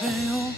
veo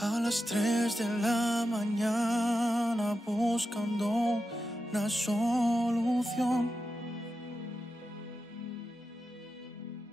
a las 3 de la mañana buscando una solución.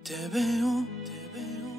Te veo, te veo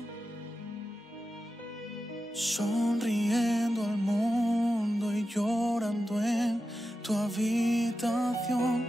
sonriendo al mundo y llorando en tu habitación.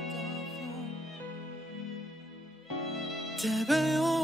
Te veo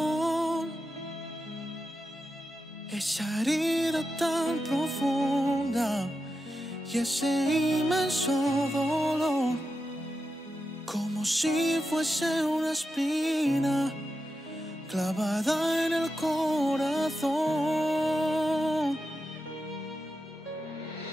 esa herida tan profunda y ese inmenso dolor, como si fuese una espina clavada en el corazón.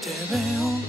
Te veo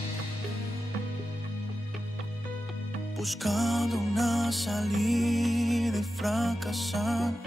buscando una salida y fracasando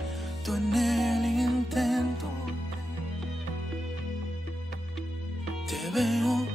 en el intento. Veo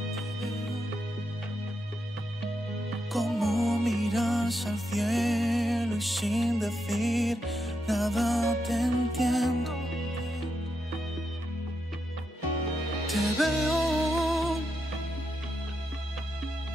como miras al cielo y sin decir nada te entiendo. Te veo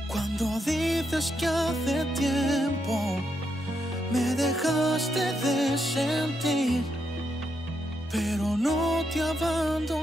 cuando dices que hace tiempo me dejaste de sentir, pero no te he abandonado.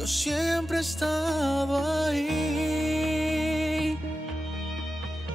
Yo siempre he estado ahí.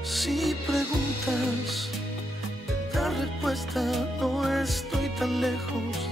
Si preguntas, la respuesta no estoy tan lejos,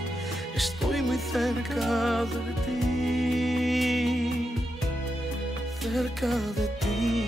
estoy muy cerca de ti, cerca de ti.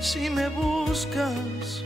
Si me buscas,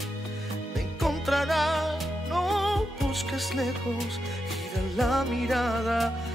me encontrarás, no busques lejos, gira la mirada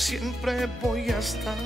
siempre voy a estar.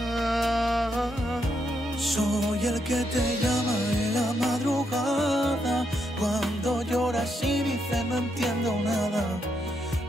Soy el que te llama en la madrugada cuando lloras y dices no entiendo nada.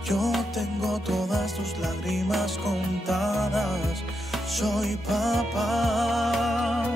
Yo tengo todas tus lágrimas contadas. Soy papá.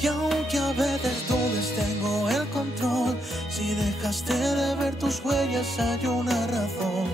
Y aunque a veces dudes tengo el control, si dejaste de ver tus huellas hay una razón.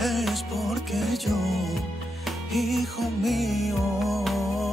Es porque yo, hijo mío,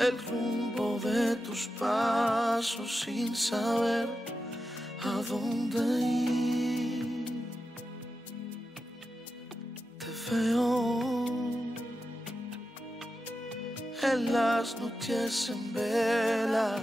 el rumbo de tus pasos sin saber a dónde ir. Te veo en las noches en vela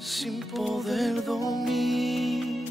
sin poder dormir.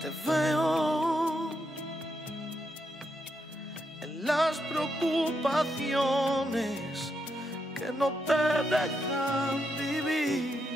Te veo las preocupaciones que no te dejan vivir.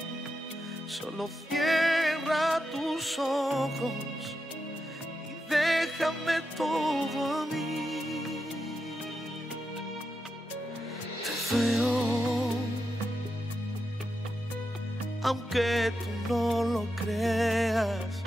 Solo cierra tus ojos y déjame todo a mí. Te veo, aunque tú no lo creas,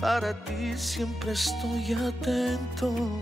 para ti siempre estoy atento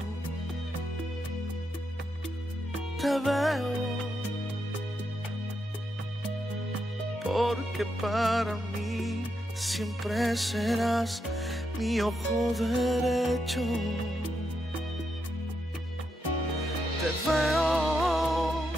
te veo porque para mí siempre serás mi ojo derecho. Te veo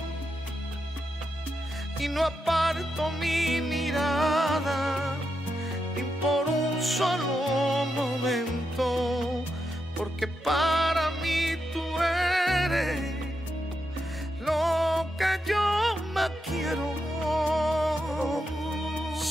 y no aparto mi mirada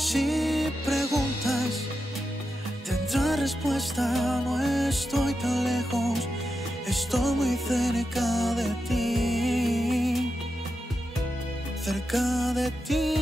Si preguntas está, no estoy tan lejos, estoy muy cerca de ti, cerca de ti.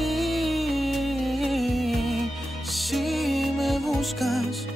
Si me buscas,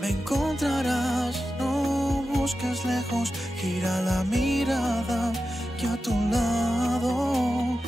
me encontrarás, no busques lejos, gira la mirada que a tu lado.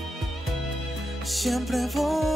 Siempre voy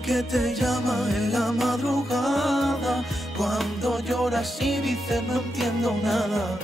Que te llama en la madrugada, cuando lloras y dices no entiendo nada.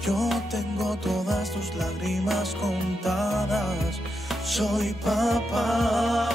Yo tengo todas tus lágrimas contadas, soy papá.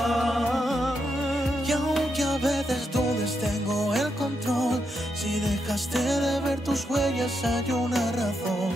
Y aunque a veces dudes, tengo el control. Si dejaste de ver tus huellas, hay una razón.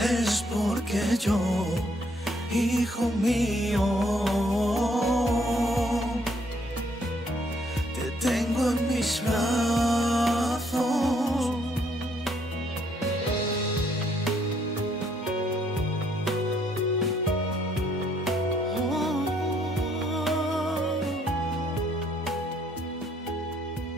Es porque yo, hijo mío, te tengo en mis brazos.